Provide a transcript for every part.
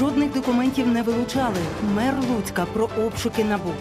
Жодних документів не вилучали. Мер Луцька про обшуки набув.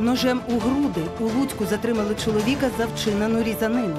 Ножем у груди у Луцьку затримали чоловіка за вчинену різанину.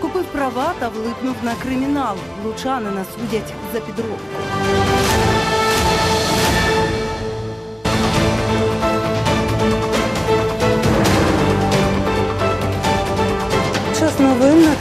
Купив права та влипнув на кримінал. Лучанина судять за підробку.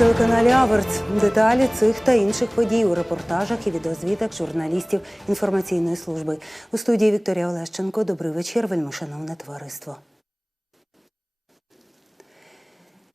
Телеканалі Аверц. Деталі цих та інших подій у репортажах і відеозвітах журналістів інформаційної служби. У студії Вікторія Олещенко. Добрий вечір, вельмишановне товариство.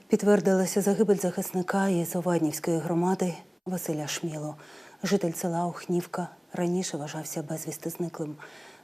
Підтвердилася загибель захисника із Оваднівської громади Василя Шміло. Житель села Охнівка раніше вважався безвісти зниклим.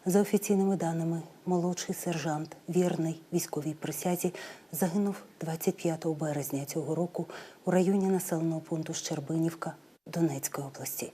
За офіційними даними, молодший сержант, вірний військовій присязі, загинув 25 березня цього року у районі населеного пункту Щербинівка Донецької області.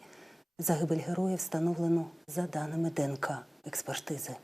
Загибель героя встановлено за даними ДНК експертизи.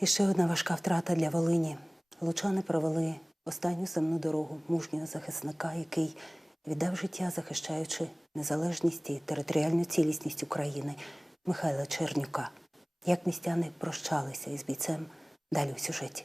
І ще одна важка втрата для Волині. Лучани провели останню земну дорогу мужнього захисника, який віддав життя, захищаючи незалежність і територіальну цілісність України Михайла Чернюка. Як містяни прощалися із бійцем далі у сюжеті.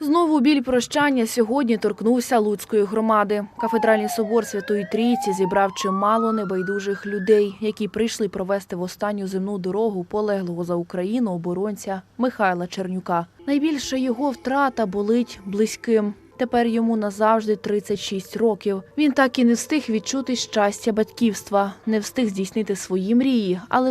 Знову біль прощання сьогодні торкнувся Луцької громади. Кафедральний собор Святої Трійці зібрав чимало небайдужих людей, які прийшли провести в останню земну дорогу полеглого за Україну оборонця Михайла Чернюка. Найбільше його втрата болить близьким. Тепер йому назавжди 36 років. Він так і не встиг відчути щастя батьківства, не встиг здійснити свої мрії, але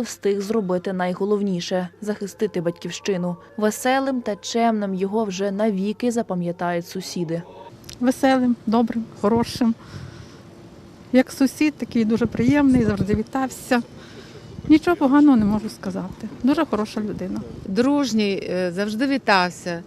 встиг зробити найголовніше захистити батьківщину. Веселим та чемним його вже навіки запам'ятають сусіди. веселим, добрим, хорошим. Як сусід, такий дуже приємний, завжди вітався. Нічого поганого не можу сказати. Дуже хороша людина. дружній, е, завжди вітався.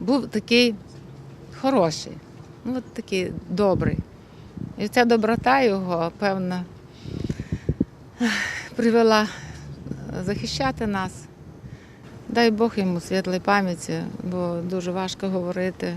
Був такий хороший, ну от такий добрий. І ця доброта його, певно, привела захищати нас. Дай Бог йому світлої пам'яті, бо дуже важко говорити,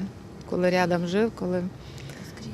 коли рядом жив, коли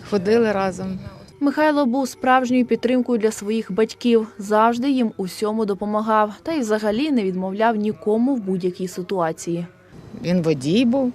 ходили разом. Михайло був справжньою підтримкою для своїх батьків, завжди їм усьому допомагав та й взагалі не відмовляв нікому в будь-якій ситуації. Він водій був.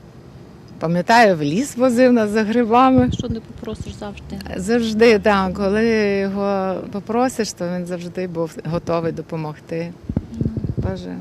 Пам'ятаю, в ліс возив нас за грибами. Що не попросиш завжди. Завжди так, коли його попросиш, то він завжди був готовий допомогти. Боже,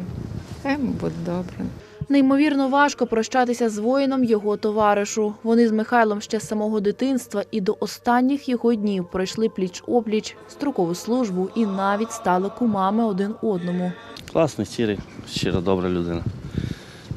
хай йому буде добре. Неймовірно важко прощатися з воїном його товаришу. Вони з Михайлом ще з самого дитинства і до останніх його днів пройшли пліч-опліч, строкову службу і навіть стали кумами один одному. Класний, сірий, щира добра людина.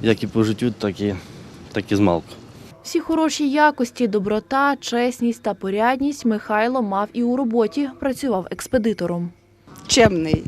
Як і по життю, так і, так і з малку. Всі хороші якості, доброта, чесність та порядність Михайло мав і у роботі, працював експедитором. чемний,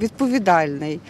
відповідальний.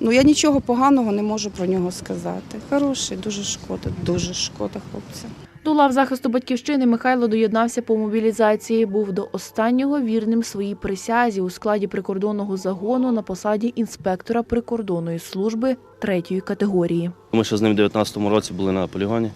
Ну я нічого поганого не можу про нього сказати. Хороший, дуже шкода, дуже шкода хлопця. До лав захисту батьківщини Михайло доєднався по мобілізації. Був до останнього вірним своїй присязі у складі прикордонного загону на посаді інспектора прикордонної служби третьої категорії. Ми ще з ним в 19-му році були на полігоні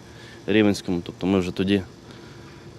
Рівенському, тобто ми вже тоді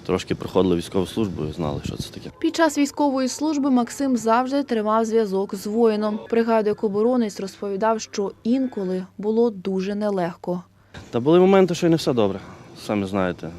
трошки проходили військову службу і знали, що це таке. Під час військової служби Максим завжди тримав зв'язок з воїном. Пригадує оборонець, розповідав, що інколи було дуже нелегко. Та були моменти, що і не все добре. Самі знаєте,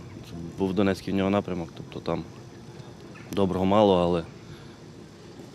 був Донецький в нього напрямок, тобто там доброго мало, але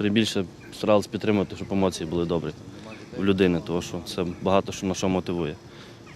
більше старалися підтримувати, щоб емоції були добрі в людини, тому що це багато що на що мотивує.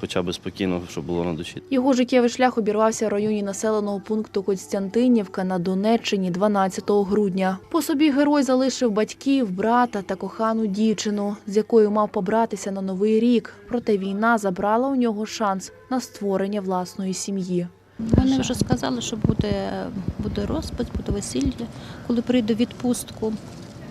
Хоча б спокійно, щоб було на душі. Його життєвий шлях обірвався в районі населеного пункту Костянтинівка на Донеччині 12 грудня. По собі герой залишив батьків, брата та кохану дівчину, з якою мав побратися на новий рік. Проте війна забрала у нього шанс на створення власної сім'ї. Вони вже сказали, що буде, буде розпис, буде весілля, коли прийду відпустку.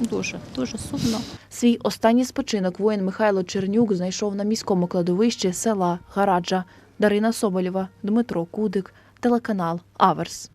Дуже, дуже сумно. Свій останній спочинок воїн Михайло Чернюк знайшов на міському кладовищі села Гараджа. Дарина Соболєва, Дмитро Кудик, телеканал Аверс.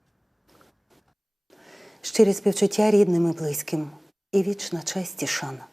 Щирі співчуття рідним і близьким і вічна честь і шана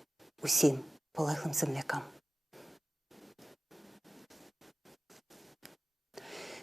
усім полеглим землякам.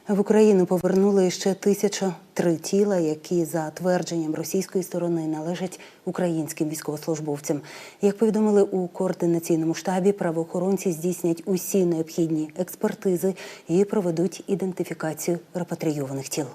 В Україну повернули ще 1003 тіла, які за твердженням російської сторони належать українським військовослужбовцям. Як повідомили у координаційному штабі, правоохоронці здійснять усі необхідні експертизи і проведуть ідентифікацію репатрійованих тіл.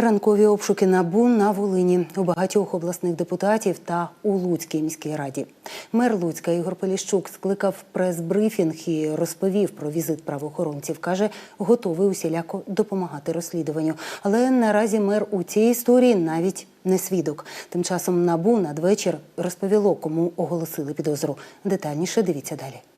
Ранкові обшуки НАБУ на Волині у багатьох обласних депутатів та у Луцькій міській раді. Мер Луцька Ігор Поліщук скликав прес-брифінг і розповів про візит правоохоронців. каже, готовий усіляко допомагати розслідуванню. Але наразі мер у цій історії навіть не свідок. Тим часом НАБУ надвечір розповіло, кому оголосили підозру. Детальніше дивіться далі.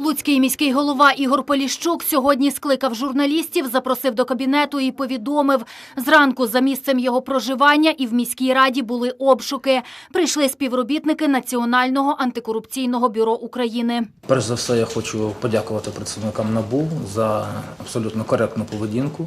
Луцький міський голова Ігор Поліщук сьогодні скликав журналістів, запросив до кабінету і повідомив, зранку за місцем його проживання і в міській раді були обшуки. Прийшли співробітники Національного антикорупційного бюро України. Перш за все, я хочу подякувати працівникам НАБУ за абсолютно коректну поведінку,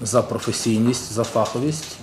за професійність, за фаховість.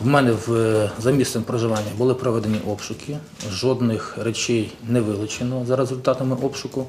В мене в, за місцем проживання були проведені обшуки, жодних речей не вилучено за результатами обшуку.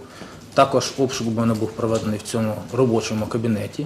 Також обшук в мене був проведений в цьому робочому кабінеті.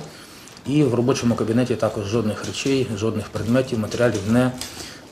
І в робочому кабінеті також жодних речей, жодних предметів, матеріалів не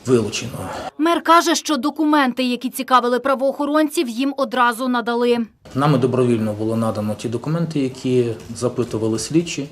вилучено. Мер каже, що документи, які цікавили правоохоронців, їм одразу надали. Нами добровільно було надано ті документи, які запитували слідчі.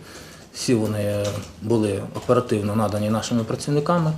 Всі вони були оперативно надані нашими працівниками.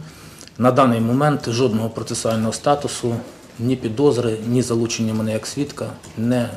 На даний момент жодного процесуального статусу, ні підозри, ні залучення мене як свідка не, е,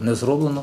не зроблено.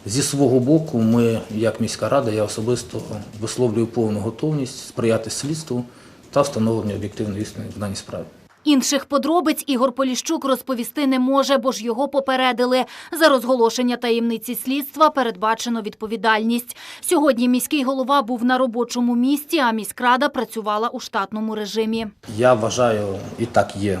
Зі свого боку, ми, як міська рада, я особисто висловлюю повну готовність сприяти слідству та встановленню об'єктивної істини в даній справі. Інших подробиць Ігор Поліщук розповісти не може, бо ж його попередили. За розголошення таємниці слідства передбачено відповідальність. Сьогодні міський голова був на робочому місці, а міськрада працювала у штатному режимі. Я вважаю, і так є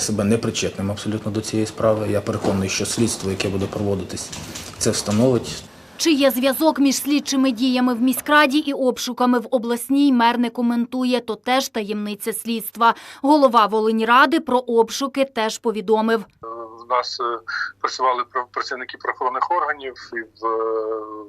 себе непричетним абсолютно до цієї справи. Я переконаний, що слідство, яке буде проводитись, це встановить. Чи є зв'язок між слідчими діями в міськраді і обшуками в обласній, мер не коментує, то теж таємниця слідства. Голова Волиньради про обшуки теж повідомив. в нас е, працювали пр- працівники правоохоронних органів і в, е,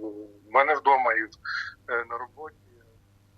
мене вдома, і в- е, на роботі.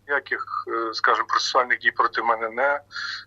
Ніяких, е, скажімо, процесуальних дій проти мене не,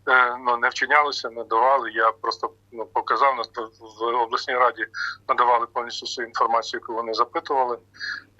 е, ну, не вчинялося, не давали. Я просто ну, показав на в обласній раді надавали повністю всю інформацію, яку вони запитували,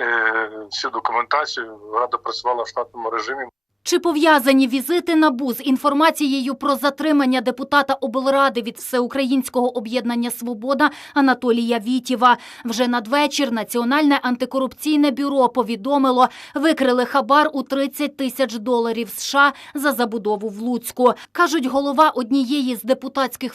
е, всю документацію. Рада працювала в штатному режимі. Чи пов'язані візити НАБУ з інформацією про затримання депутата облради від Всеукраїнського об'єднання «Свобода» Анатолія Вітєва? Вже надвечір Національне антикорупційне бюро повідомило, викрили хабар у 30 тисяч доларів США за забудову в Луцьку. Кажуть, голова однієї з депутатських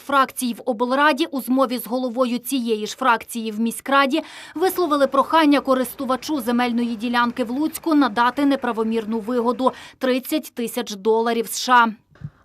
фракцій в облраді у змові з головою цієї ж фракції в міськраді висловили прохання користувачу земельної ділянки в Луцьку надати неправомірну вигоду – 30 тисяч доларів США.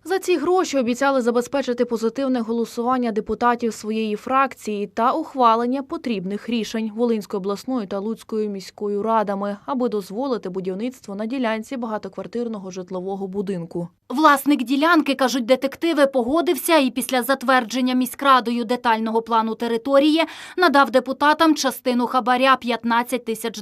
За ці гроші обіцяли забезпечити позитивне голосування депутатів своєї фракції та ухвалення потрібних рішень Волинської обласної та Луцькою міською радами, аби дозволити будівництво на ділянці багатоквартирного житлового будинку. Власник ділянки, кажуть детективи, погодився і після затвердження міськрадою детального плану території надав депутатам частину хабаря 15 тисяч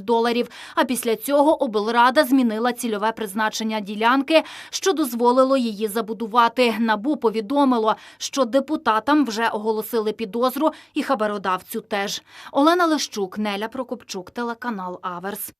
доларів. А після цього облрада змінила цільове призначення ділянки, що дозволило її забудувати. Набу повідомило, що депутатам вже оголосили підозру і хабародавцю теж. Олена Лещук, Неля Прокопчук, телеканал Аверс.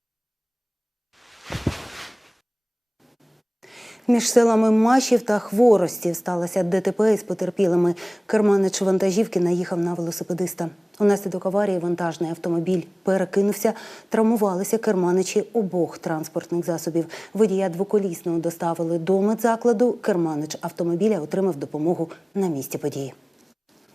Між селами Машів та Хворостів сталося ДТП із потерпілими. Керманич вантажівки наїхав на велосипедиста. Унаслідок аварії вантажний автомобіль перекинувся, травмувалися керманичі обох транспортних засобів. Водія двоколісного доставили до медзакладу. Керманич автомобіля отримав допомогу на місці події.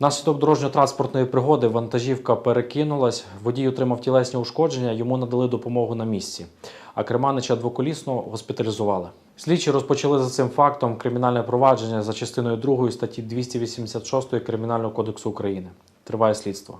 Наслідок дорожньо-транспортної пригоди вантажівка перекинулась, водій отримав тілесні ушкодження, йому надали допомогу на місці. А керманича двоколісного госпіталізували. Слідчі розпочали за цим фактом кримінальне провадження за частиною 2 статті 286 Кримінального кодексу України. Триває слідство.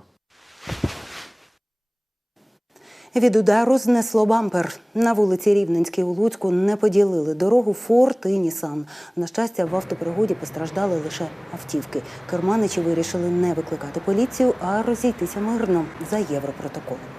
Від удару знесло бампер. На вулиці Рівненській у Луцьку не поділили дорогу Форд і Нісан. На щастя, в автопригоді постраждали лише автівки. Керманичі вирішили не викликати поліцію, а розійтися мирно за європротоколом.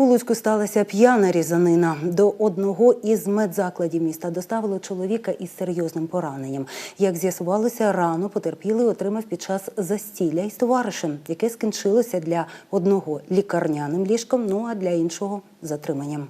У Луцьку сталася п'яна різанина. До одного із медзакладів міста доставили чоловіка із серйозним пораненням. Як з'ясувалося, рану потерпілий отримав під час застілля із товаришем, яке скінчилося для одного лікарняним ліжком, ну а для іншого затриманням.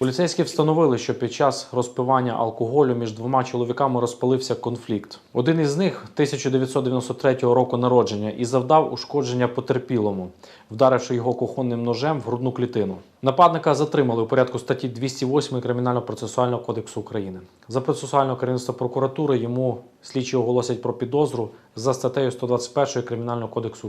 Поліцейські встановили, що під час розпивання алкоголю між двома чоловіками розпалився конфлікт. Один із них 1993 року народження і завдав ушкодження потерпілому, вдаривши його кухонним ножем в грудну клітину. Нападника затримали у порядку статті 208 Кримінально-процесуального кодексу України. За процесуального керівництва прокуратури йому слідчі оголосять про підозру за статтею 121 Кримінального кодексу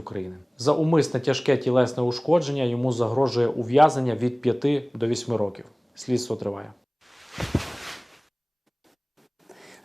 України. За умисне тяжке тілесне ушкодження йому загрожує ув'язнення від 5 до 8 років. Слідство триває.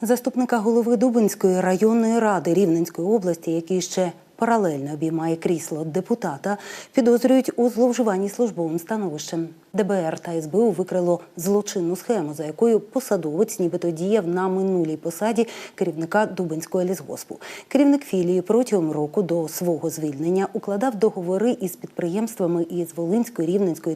Заступника голови Дубинської районної ради Рівненської області, який ще паралельно обіймає крісло депутата, підозрюють у зловживанні службовим становищем. ДБР та СБУ викрило злочинну схему, за якою посадовець нібито діяв на минулій посаді керівника Дубинського лісгоспу. Керівник філії протягом року до свого звільнення укладав договори із підприємствами із Волинської, Рівненської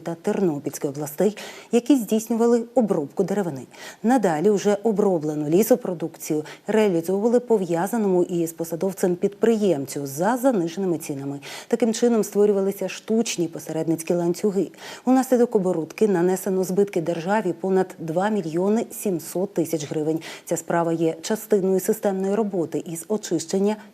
та Тернопільської областей, які здійснювали обробку деревини. Надалі вже оброблену лісопродукцію реалізовували пов'язаному із посадовцем підприємцю за заниженими цінами. Таким чином створювалися штучні посередницькі ланцюги. Унаслідок оборудки нанесено збитки державі понад 2 мільйони 700 тисяч гривень. Ця справа є частиною системної роботи із очищення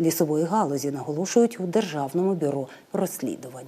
лісової галузі, наголошують у Державному бюро розслідувань.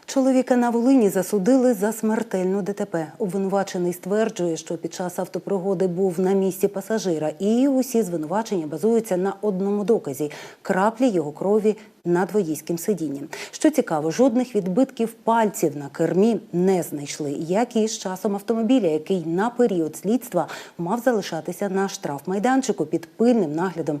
Чоловіка на Волині засудили за смертельну ДТП. Обвинувачений стверджує, що під час автопригоди був на місці пасажира, і усі звинувачення базуються на одному доказі краплі його крові над водійським сидінням. Що цікаво, жодних відбитків пальців на кермі не знайшли, як і з часом автомобіля, який на період слідства мав залишатися на штрафмайданчику під пильним наглядом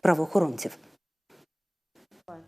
правоохоронців.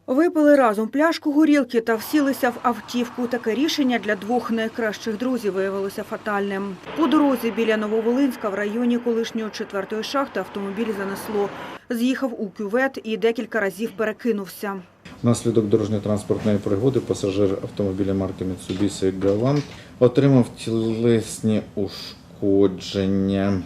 Випили разом пляшку горілки та всілися в автівку. Таке рішення для двох найкращих друзів виявилося фатальним. По дорозі біля Нововолинська в районі колишньої четвертої шахти автомобіль занесло. З'їхав у кювет і декілька разів перекинувся. Внаслідок дорожньо-транспортної пригоди пасажир автомобіля марки Mitsubishi Galant отримав тілесні ушкодження,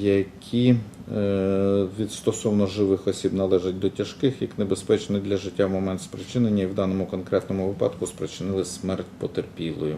які е, від стосовно живих осіб належать до тяжких, як небезпечні для життя в момент спричинення і в даному конкретному випадку спричинили смерть потерпілої.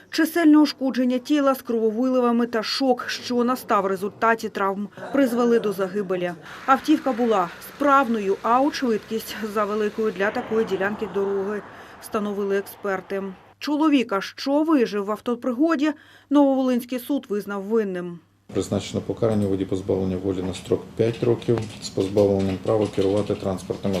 Чисельне ушкодження тіла з крововиливами та шок, що настав в результаті травм, призвели до загибелі. Автівка була справною, а от швидкість завеликою для такої ділянки дороги, встановили експерти. Чоловіка, що вижив в автопригоді, Нововолинський суд визнав винним. Призначено покарання у воді позбавлення волі на строк 5 років з позбавленням права керувати транспортними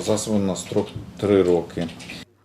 засобами на строк 3 роки.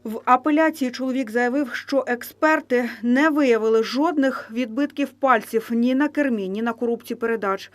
В апеляції чоловік заявив, що експерти не виявили жодних відбитків пальців ні на кермі, ні на коробці передач.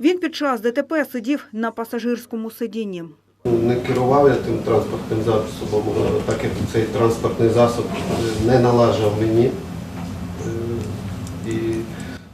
Він під час ДТП сидів на пасажирському сидінні. Не керував я тим транспортним засобом, так як цей транспортний засіб е, не належав мені.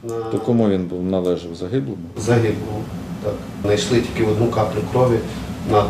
Е, на То кому він був належав загиблому? загиблому. Так. Знайшли тільки одну каплю крові над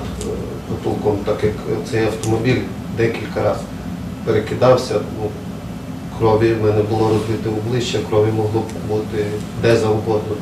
потулком, потолком, так як цей автомобіль декілька разів перекидався. Ну, крові в мене було розбите обличчя, крові могло бути де завгодно.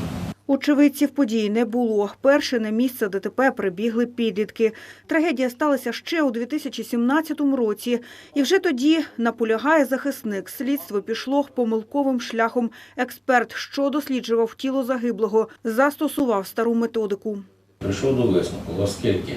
Очевидців події не було. Перше на місце ДТП прибігли підлітки. Трагедія сталася ще у 2017 році. І вже тоді, наполягає захисник, слідство пішло помилковим шляхом. Експерт, що досліджував тіло загиблого, застосував стару методику. Прийшов до висновку, оскільки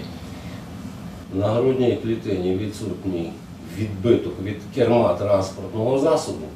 на грудній клітині відсутній відбиток від керма транспортного засобу,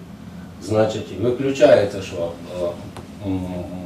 значить виключається, що е,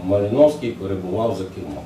Маліновський перебував за кермом.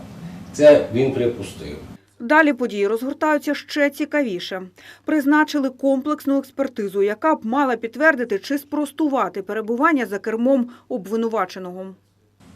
Це він припустив. Далі події розгортаються ще цікавіше. Призначили комплексну експертизу, яка б мала підтвердити чи спростувати перебування за кермом обвинуваченого.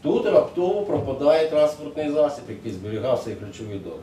Тут раптово пропадає транспортний засіб, який зберігався як речовий доказ.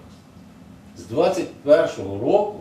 З 21-го року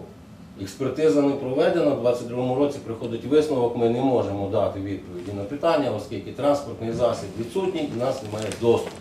експертиза не проведена, в 22-му році приходить висновок, ми не можемо дати відповіді на питання, оскільки транспортний засіб відсутній, і нас немає доступу.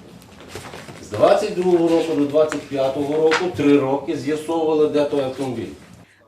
З 22-го року до 25-го року три роки з'ясовували, де той автомобіль.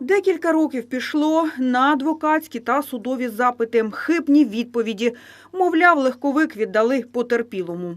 Декілька років пішло на адвокатські та судові запити, хибні відповіді. Мовляв, легковик віддали потерпілому.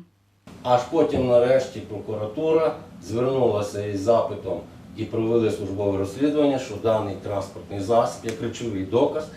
Аж потім, нарешті, прокуратура звернулася із запитом і провели службове розслідування, що даний транспортний засіб, як речовий доказ,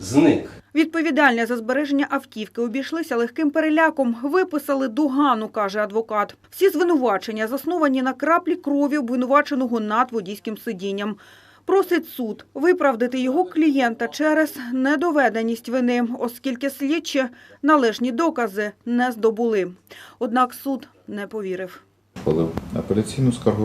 зник. Відповідальні за збереження автівки обійшлися легким переляком. Виписали догану, каже адвокат. Всі звинувачення засновані на краплі крові обвинуваченого над водійським сидінням. Просить суд виправдати його клієнта через недоведеність вини, оскільки слідчі належні докази не здобули. Однак суд не повірив. Ухвалив апеляційну скаргу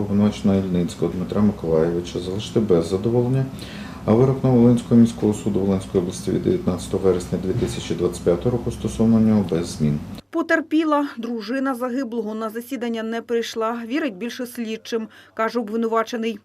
обвинуваченого Ільницького Дмитра Миколаєвича залишити без задоволення, а вирок Нововолинського міського суду Волинської області від 19 вересня 2025 року стосовно нього без змін. Потерпіла, дружина загиблого на засідання не прийшла, вірить більше слідчим, каже обвинувачений.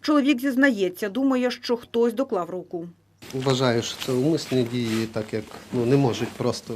Чоловік зізнається, думає, що хтось доклав руку. Вважаю, що це умисні дії, так як ну, не можуть просто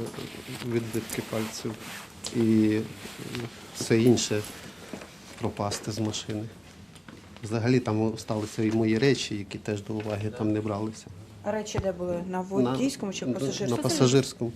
відбитки пальців і все інше пропасти з машини. Взагалі там сталися і мої речі, які теж до уваги там не бралися. А речі де були? На водійському чи пасажирському? На пасажирському.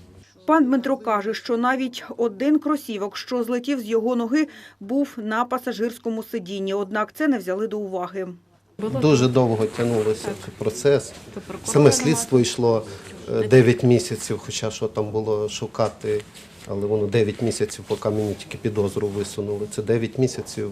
Пан Дмитро каже, що навіть один кросівок, що злетів з його ноги, був на пасажирському сидінні. Однак це не взяли до уваги. Дуже довго тягнулося цей процес. Саме слідство йшло е, 9 місяців, хоча що там було шукати, але воно 9 місяців, поки мені тільки підозру висунули. Це 9 місяців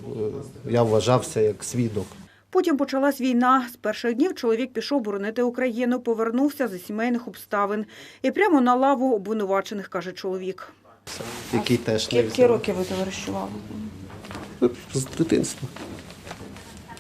е, я вважався як свідок. Потім почалась війна. З перших днів чоловік пішов боронити Україну, повернувся за сімейних обставин. І прямо на лаву обвинувачених, каже чоловік. Який теж не взяв. років ви товаришували? з дитинства.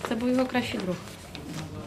Це був його кращий друг.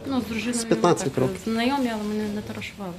Ну, з дружиною З 15 ми так, років. знайомі, але ми не тарашували.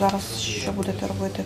Зараз що будете робити?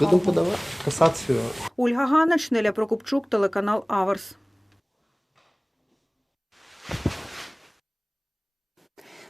Будемо подавати касацію. Ольга Ганич, Неля Прокопчук, телеканал Аверс.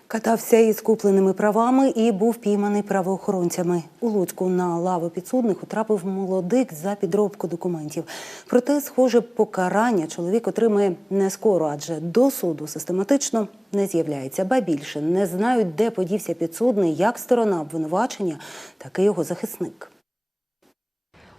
Катався із купленими правами і був пійманий правоохоронцями. У Луцьку на лаву підсудних утрапив молодик за підробку документів. Проте, схоже, покарання чоловік отримає не скоро, адже до суду систематично не з'являється. Ба більше не знають, де подівся підсудний, як сторона обвинувачення, так і його захисник.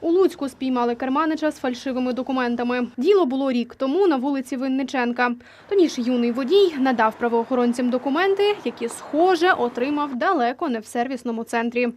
У Луцьку спіймали керманича з фальшивими документами. Діло було рік тому на вулиці Винниченка. Тоді ж юний водій надав правоохоронцям документи, які, схоже, отримав далеко не в сервісному центрі.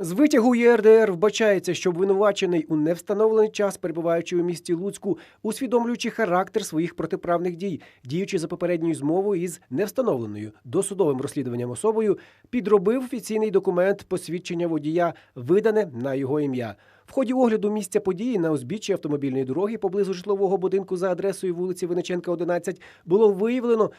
З витягу ЄРДР вбачається, що обвинувачений у невстановлений час, перебуваючи у місті Луцьку, усвідомлюючи характер своїх протиправних дій, діючи за попередньою змовою із невстановленою досудовим розслідуванням особою, підробив офіційний документ посвідчення водія, видане на його ім'я. В ході огляду місця події на узбіччі автомобільної дороги поблизу житлового будинку за адресою вулиці Виниченка, 11, було виявлено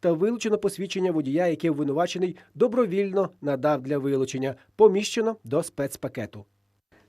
та вилучено посвідчення водія, яке обвинувачений добровільно надав для вилучення, поміщено до спецпакету.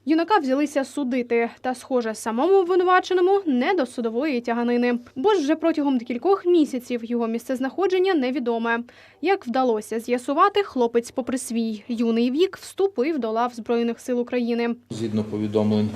Юнака взялися судити, та, схоже, самому обвинуваченому не до судової тяганини. Бо ж вже протягом кількох місяців його місцезнаходження невідоме. Як вдалося з'ясувати, хлопець, попри свій юний вік, вступив до лав Збройних сил України. Згідно повідомлень,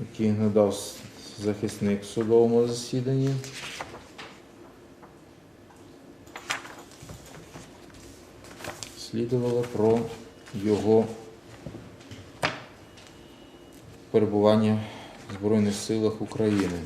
які надав захисник в судовому засіданні. Слідувало про його перебування в Збройних силах України.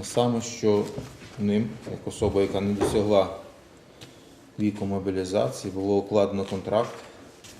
А саме, що ним, як особа, яка не досягла віку мобілізації, було укладено контракт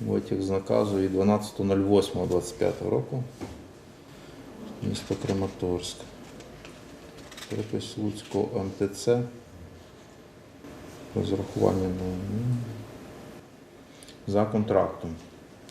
витяг з наказу від 12.08.25 року місто Краматорськ. Перепис Луцького МТЦ. Розрахування на за контрактом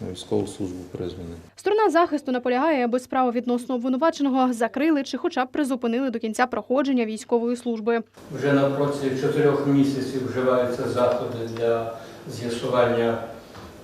на військову службу призваний. Сторона захисту наполягає, аби справу відносно обвинуваченого закрили чи хоча б призупинили до кінця проходження військової служби. Вже на протязі чотирьох місяців вживаються заходи для з'ясування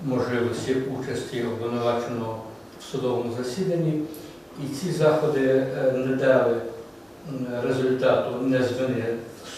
можливості участі обвинуваченого в судовому засіданні, і ці заходи е, не дали результату не звини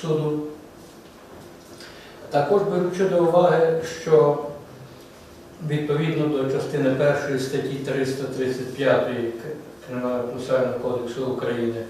суду. Також беручи до уваги, що відповідно до частини 1 статті 335 Кримінального процесуального кодексу України,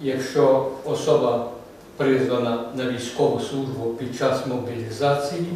якщо особа призвана на військову службу під час мобілізації,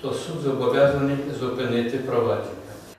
то суд зобов'язаний зупинити провадження.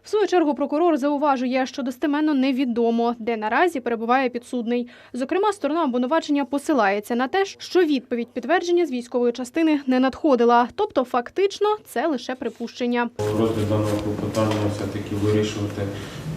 Свою чергу прокурор зауважує, що достеменно невідомо, де наразі перебуває підсудний. Зокрема, сторона обвинувачення посилається на те, що відповідь підтвердження з військової частини не надходила. Тобто, фактично, це лише припущення. Розгляд даного клопотання все-таки вирішувати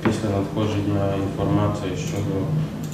після надходження інформації щодо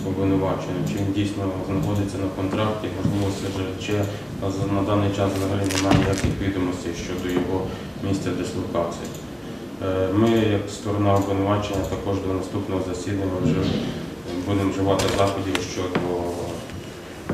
обвинувачення, чи дійсно знаходиться на контракті, можливо, чи на даний час взагалі немає ніяких відомостей щодо його місця дислокації. Е, Ми, як сторона обвинувачення, також до наступного засідання вже будемо вживати заходів щодо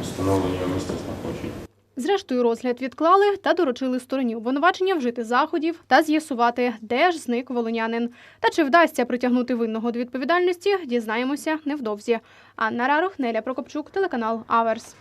встановлення місця знаходження. Зрештою, розгляд відклали та доручили стороні обвинувачення вжити заходів та з'ясувати, де ж зник волонянин. Та чи вдасться притягнути винного до відповідальності, дізнаємося невдовзі. Анна Рарох, Неля Прокопчук, телеканал Аверс.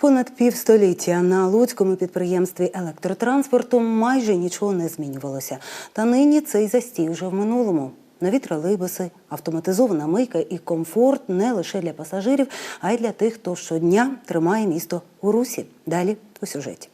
Понад півстоліття на луцькому підприємстві електротранспорту майже нічого не змінювалося. Та нині цей застій вже в минулому. Нові тролейбуси, автоматизована мийка і комфорт не лише для пасажирів, а й для тих, хто щодня тримає місто у русі. Далі у сюжеті.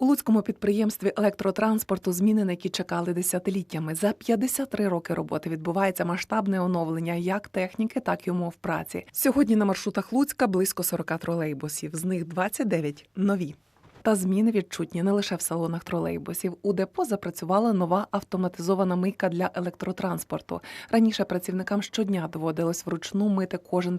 У Луцькому підприємстві електротранспорту зміни, на які чекали десятиліттями. За 53 роки роботи відбувається масштабне оновлення як техніки, так і умов праці. Сьогодні на маршрутах Луцька близько 40 тролейбусів, з них 29 – нові. Та зміни відчутні не лише в салонах тролейбусів. У депо запрацювала нова автоматизована мийка для електротранспорту. Раніше працівникам щодня доводилось вручну мити кожен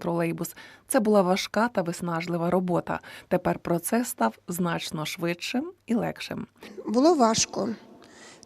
тролейбус. Це була важка та виснажлива робота. Тепер процес став значно швидшим і легшим. Було важко,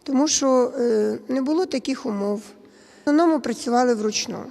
тому що е, не було таких умов. В основному працювали вручну.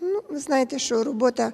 Ну, ви знаєте, що робота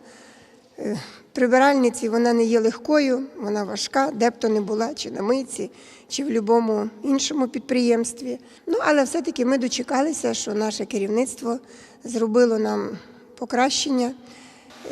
е, прибиральниці вона не є легкою, вона важка, де б то не була, чи на митці, чи в будь-якому іншому підприємстві. Ну, але все-таки ми дочекалися, що наше керівництво зробило нам покращення,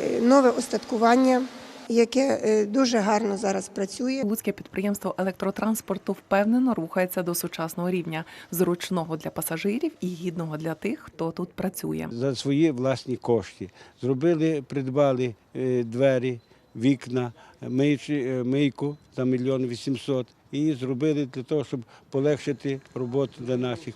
е, нове остаткування, яке е, дуже гарно зараз працює. Луцьке підприємство електротранспорту впевнено рухається до сучасного рівня, зручного для пасажирів і гідного для тих, хто тут працює. за свої власні кошти. Зробили, придбали е, двері, вікна, е, мийку за мільйон вісімсот. І зробили для того, щоб полегшити роботу для наших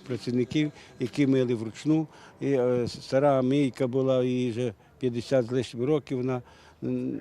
працівників, які мили вручну. І стара мийка була їй вже 50 з лишнім років. Вона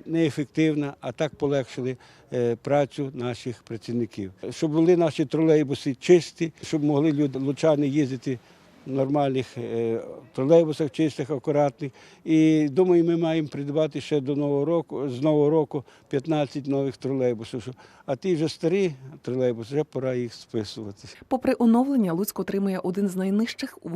неефективна, а так полегшили е, працю наших працівників. Щоб були наші тролейбуси чисті, щоб могли люди лучани їздити нормальних е, тролейбусах, чистих, акуратних. І думаю, ми маємо придбати ще до нового року, з нового року 15 нових тролейбусів. А ті вже старі тролейбуси, вже пора їх списувати. Попри оновлення, Луцьк отримує один з найнижчих в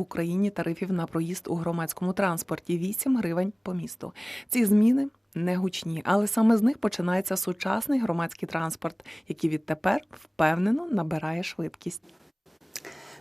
Україні тарифів на проїзд у громадському транспорті 8 гривень по місту. Ці зміни не гучні, але саме з них починається сучасний громадський транспорт, який відтепер впевнено набирає швидкість.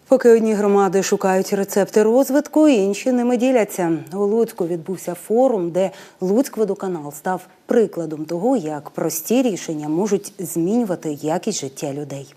Поки одні громади шукають рецепти розвитку, інші ними діляться. У Луцьку відбувся форум, де Луцькводоканал став прикладом того, як прості рішення можуть змінювати якість життя людей.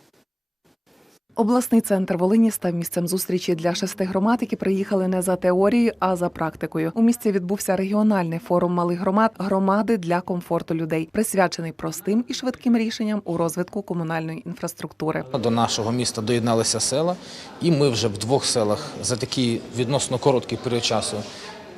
Обласний центр Волині став місцем зустрічі для шести громад, які приїхали не за теорією, а за практикою. У місті відбувся регіональний форум малих громад громади для комфорту людей, присвячений простим і швидким рішенням у розвитку комунальної інфраструктури. До нашого міста доєдналися села, і ми вже в двох селах за такий відносно короткий період часу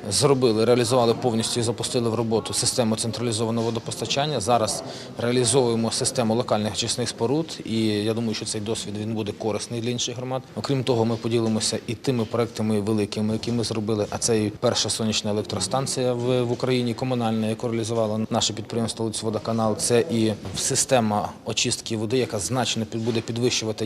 зробили, реалізували повністю і запустили в роботу систему централізованого водопостачання. Зараз реалізовуємо систему локальних очисних споруд, і я думаю, що цей досвід він буде корисний для інших громад. Окрім того, ми поділимося і тими проектами великими, які ми зробили. А це і перша сонячна електростанція в, Україні комунальна, яку реалізувало наше підприємство «Луцьводоканал». Це і система очистки води, яка значно буде підвищувати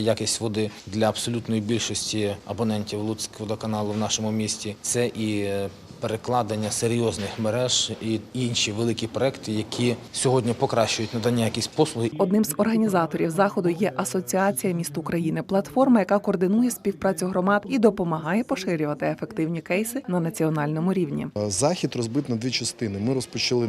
якість води для абсолютної більшості абонентів Луцькводоканалу в нашому місті. Це і е, перекладення серйозних мереж і інші великі проекти, які сьогодні покращують надання якісь послуги. Одним з організаторів заходу є Асоціація міст України, платформа, яка координує співпрацю громад і допомагає поширювати ефективні кейси на національному рівні. Захід розбит на дві частини. Ми розпочали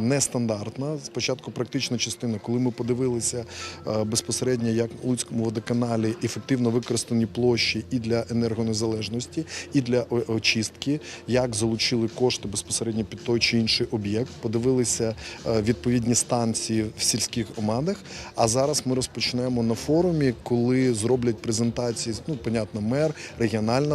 нестандартно. Спочатку практична частина, коли ми подивилися е, безпосередньо, як у Луцькому водоканалі ефективно використані площі і для енергонезалежності, і для очистки, як залучили кошти безпосередньо під той чи інший об'єкт. Подивилися е, відповідні станції в сільських громадах. А зараз ми розпочнемо на форумі, коли зроблять презентації. Ну, понятно, мер, регіональна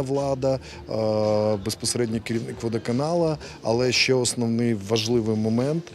влада, е, безпосередньо керівник водоканала. Але ще основний важливий момент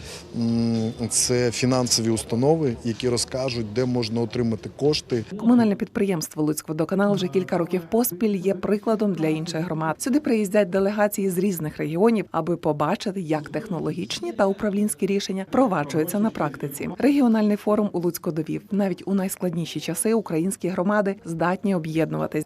це фінансові установи, які розкажуть, де можна отримати кошти. Комунальне підприємство Луцькводоканал вже кілька років поспіль є прикладом для інших громад. Сюди приїздять делегації з різних регіонів, аби побачити, як технологічні та управлінські рішення впроваджуються на практиці. Регіональний форум у Луцьку довів навіть у найскладніші часи українські громади здатні об'єднуватись.